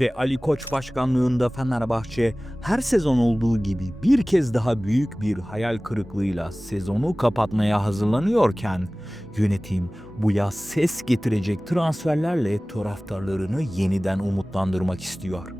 Ve Ali Koç başkanlığında Fenerbahçe her sezon olduğu gibi bir kez daha büyük bir hayal kırıklığıyla sezonu kapatmaya hazırlanıyorken yönetim bu yaz ses getirecek transferlerle taraftarlarını yeniden umutlandırmak istiyor.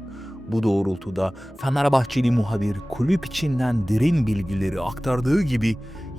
Bu doğrultuda Fenerbahçeli muhabir kulüp içinden derin bilgileri aktardığı gibi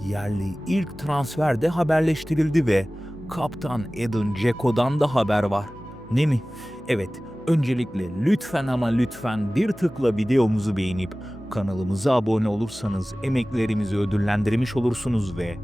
yerli ilk transfer de haberleştirildi ve kaptan Edin Dzeko'dan da haber var. Ne mi? Evet, öncelikle lütfen ama lütfen bir tıkla videomuzu beğenip kanalımıza abone olursanız emeklerimizi ödüllendirmiş olursunuz ve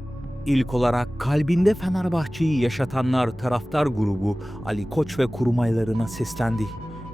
İlk olarak kalbinde Fenerbahçe'yi yaşatanlar taraftar grubu Ali Koç ve kurmaylarına seslendi.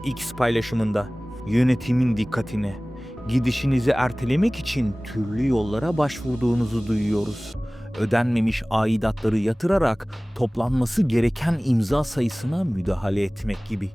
X paylaşımında yönetimin dikkatine gidişinizi ertelemek için türlü yollara başvurduğunuzu duyuyoruz. Ödenmemiş aidatları yatırarak toplanması gereken imza sayısına müdahale etmek gibi.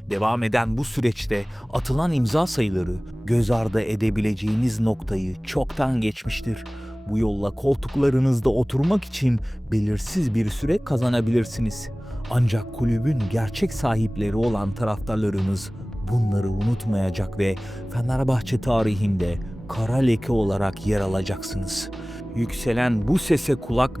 Devam eden bu süreçte atılan imza sayıları göz ardı edebileceğiniz noktayı çoktan geçmiştir. Bu yolla koltuklarınızda oturmak için belirsiz bir süre kazanabilirsiniz. Ancak kulübün gerçek sahipleri olan taraftarlarımız bunları unutmayacak ve Fenerbahçe tarihinde kara leke olarak yer alacaksınız. Yükselen bu sese kulak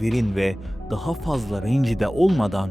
verin ve daha fazla rencide olmadan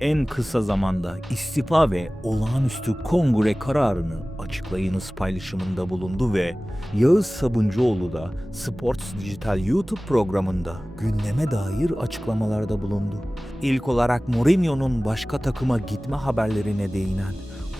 en kısa zamanda istifa ve olağanüstü kongre kararını açıklayınız paylaşımında bulundu ve Yağız Sabuncuoğlu da Sports Dijital YouTube programında gündeme dair açıklamalarda bulundu. İlk olarak Mourinho'nun başka takıma gitme haberlerine değinen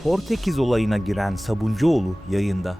Portekiz olayına giren Sabuncuoğlu yayında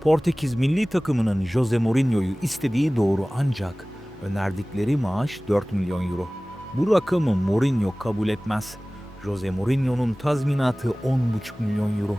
Portekiz milli takımının Jose Mourinho'yu istediği doğru ancak önerdikleri maaş 4 milyon euro. Bu rakamı Mourinho kabul etmez. Jose Mourinho'nun tazminatı 10,5 milyon euro.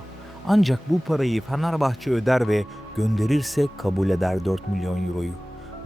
Ancak bu parayı Fenerbahçe öder ve gönderirse kabul eder 4 milyon euroyu.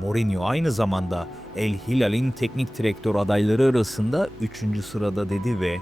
Mourinho aynı zamanda El Hilal'in teknik direktör adayları arasında 3. sırada dedi ve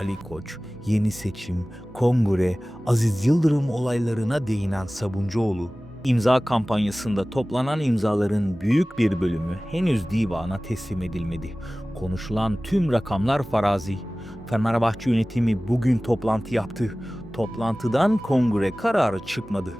Ali Koç, yeni seçim, kongre, Aziz Yıldırım olaylarına değinen Sabuncuoğlu, imza kampanyasında toplanan imzaların büyük bir bölümü henüz divana teslim edilmedi. Konuşulan tüm rakamlar farazi. Fenerbahçe yönetimi bugün toplantı yaptı. Toplantıdan kongre kararı çıkmadı.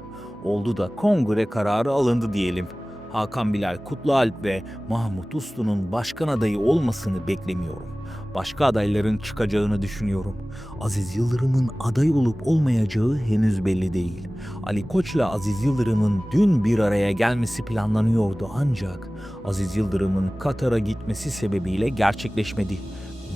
Oldu da kongre kararı alındı diyelim. Hakan Bilal Kutlualp ve Mahmut Uslu'nun başkan adayı olmasını beklemiyorum. Başka adayların çıkacağını düşünüyorum. Aziz Yıldırım'ın aday olup olmayacağı henüz belli değil. Ali Koç'la Aziz Yıldırım'ın dün bir araya gelmesi planlanıyordu ancak Aziz Yıldırım'ın Katar'a gitmesi sebebiyle gerçekleşmedi.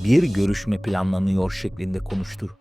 Bir görüşme planlanıyor şeklinde konuştu.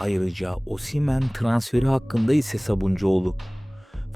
Ayrıca Osimen transferi hakkında ise Sabuncuoğlu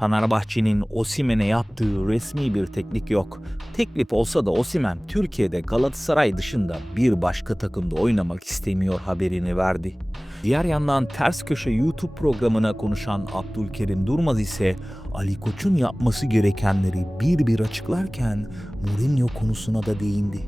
Fenerbahçe'nin Osimen'e yaptığı resmi bir teklif yok. Teklif olsa da Osimen Türkiye'de Galatasaray dışında bir başka takımda oynamak istemiyor haberini verdi. Diğer yandan Ters Köşe YouTube programına konuşan Abdülkerim Durmaz ise Ali Koç'un yapması gerekenleri bir bir açıklarken Mourinho konusuna da değindi.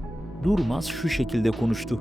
Durmaz şu şekilde konuştu.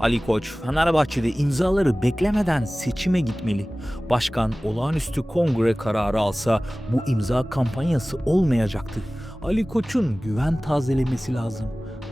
Ali Koç, Fenerbahçe'de imzaları beklemeden seçime gitmeli. Başkan olağanüstü kongre kararı alsa bu imza kampanyası olmayacaktı. Ali Koç'un güven tazelemesi lazım.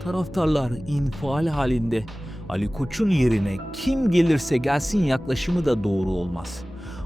Taraftarlar infial halinde. Ali Koç'un yerine kim gelirse gelsin yaklaşımı da doğru olmaz.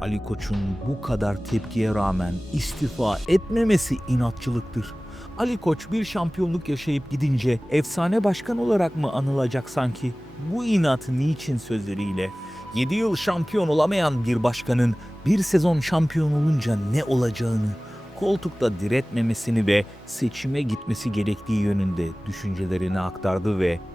Ali Koç'un bu kadar tepkiye rağmen istifa etmemesi inatçılıktır. Ali Koç bir şampiyonluk yaşayıp gidince efsane başkan olarak mı anılacak sanki? Bu inat niçin sözleriyle 7 yıl şampiyon olamayan bir başkanın bir sezon şampiyon olunca ne olacağını, koltukta diretmemesini ve seçime gitmesi gerektiği yönünde düşüncelerini aktardı ve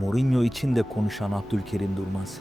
Mourinho için de konuşan Abdülkerim Durmaz.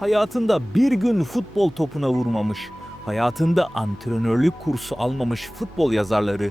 Hayatında bir gün futbol topuna vurmamış, hayatında antrenörlük kursu almamış futbol yazarları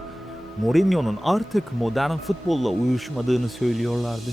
Mourinho'nun artık modern futbolla uyuşmadığını söylüyorlardı.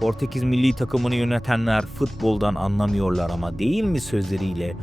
Portekiz milli takımını yönetenler futboldan anlamıyorlar ama değil mi sözleriyle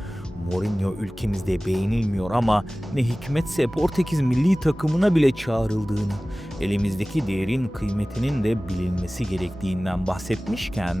Mourinho ülkemizde beğenilmiyor ama ne hikmetse Portekiz milli takımına bile çağrıldığını, elimizdeki değerin kıymetinin de bilinmesi gerektiğinden bahsetmişken,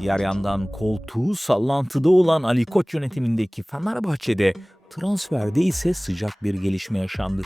diğer yandan koltuğu sallantıda olan Ali Koç yönetimindeki Fenerbahçe'de transferde ise sıcak bir gelişme yaşandı.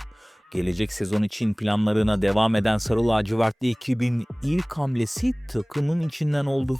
Gelecek sezon için planlarına devam eden Sarı Lacivertli ekibin ilk hamlesi takımın içinden oldu.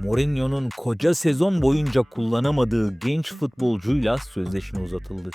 Mourinho'nun koca sezon boyunca kullanamadığı genç futbolcuyla sözleşme uzatıldı.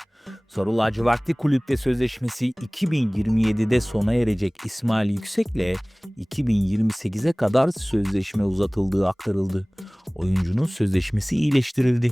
Sarı lacivertli kulüpte sözleşmesi 2027'de sona erecek İsmail Yüksek'le 2028'e kadar sözleşme uzatıldığı aktarıldı. Oyuncunun sözleşmesi iyileştirildi.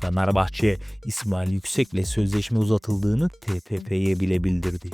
Fenerbahçe İsmail Yüksek'le sözleşme uzatıldığını TFF'ye bile bildirdi.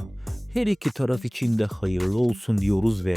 Her iki taraf için de hayırlı olsun diyoruz ve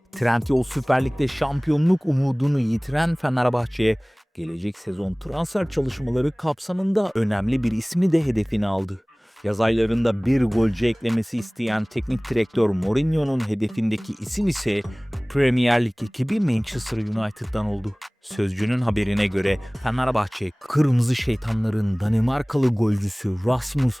Trendyol Süper Lig'de şampiyonluk umudunu yitiren Fenerbahçe gelecek sezon transfer çalışmaları kapsamında önemli bir ismi de hedefine aldı. Yaz aylarında bir golcü eklemesi isteyen teknik direktör Mourinho'nun hedefindeki isim ise Premier Lig ekibi Manchester United'dan oldu. Sözcünün haberine göre Fenerbahçe, Kırmızı Şeytanların Danimarkalı golcüsü Rasmus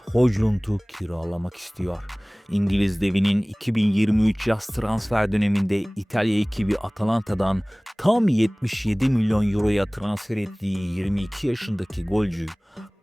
Højlund'u kiralamak istiyor. İngiliz devinin 2023 yaz transfer döneminde İtalya ekibi Atalanta'dan tam 77 milyon euroya transfer ettiği 22 yaşındaki golcü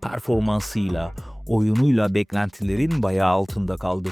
performansıyla, oyunuyla beklentilerin bayağı altında kaldı.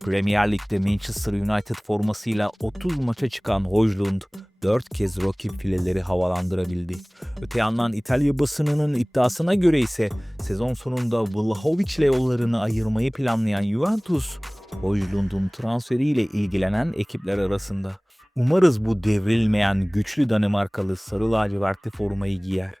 Premier Lig'de Manchester United formasıyla 30 maça çıkan Højlund 4 kez rakip fileleri havalandırabildi. Öte yandan İtalya basınının iddiasına göre ise sezon sonunda Vlahovic ile yollarını ayırmayı planlayan Juventus, Højlund'un transferiyle ilgilenen ekipler arasında. Umarız bu devrilmeyen güçlü Danimarkalı sarı lacivertli formayı giyer.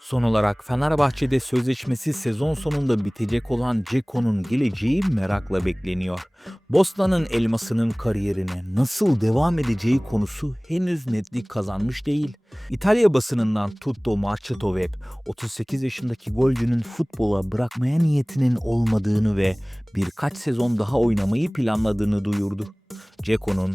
Son olarak Fenerbahçe'de sözleşmesi sezon sonunda bitecek olan Ceko'nun geleceği merakla bekleniyor. Bosna'nın elmasının kariyerine nasıl devam edeceği konusu henüz netlik kazanmış değil. İtalya basınından Tutto Marchito Web, 38 yaşındaki golcünün futbola bırakmaya niyetinin olmadığını ve birkaç sezon daha oynamayı planladığını duyurdu. Ceko'nun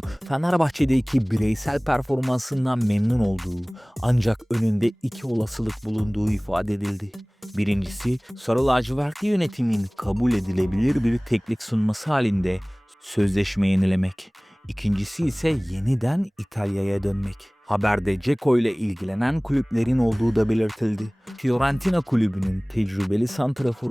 Fenerbahçe'deki bireysel performansından memnun olduğu ancak önünde iki olasılık bulunduğu ifade edildi. Birincisi Sarı Lacivertli yönetimin kabul edilebilir bir teklif sunması halinde sözleşme yenilemek. İkincisi ise yeniden İtalya'ya dönmek. Haberde Ceko ile ilgilenen kulüplerin olduğu da belirtildi. Fiorentina kulübünün tecrübeli santrafor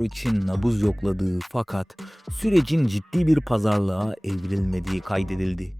için nabız yokladığı fakat sürecin ciddi bir pazarlığa evrilmediği kaydedildi.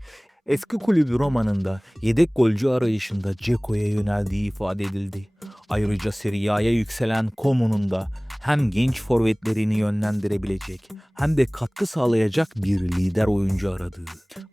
Eski kulübü Roma'nın yedek golcü arayışında Ceko'ya yöneldiği ifade edildi. Ayrıca Serie A'ya yükselen Como'nun da hem genç forvetlerini yönlendirebilecek hem de katkı sağlayacak bir lider oyuncu aradığı.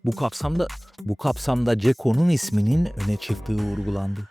Bu kapsamda bu kapsamda Ceko'nun isminin öne çıktığı vurgulandı.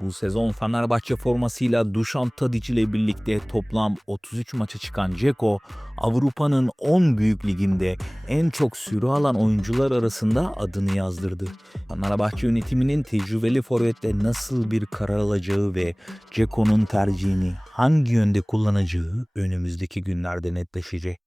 Bu sezon Fenerbahçe formasıyla Dušan Tadić ile birlikte toplam 33 maça çıkan Ceko, Avrupa'nın 10 büyük liginde en çok süre alan oyuncular arasında adını yazdırdı. Fenerbahçe yönetiminin tecrübeli forvette nasıl bir karar alacağı ve Ceko'nun tercihini hangi yönde kullanacağı önümüzdeki günlerde netleşecek.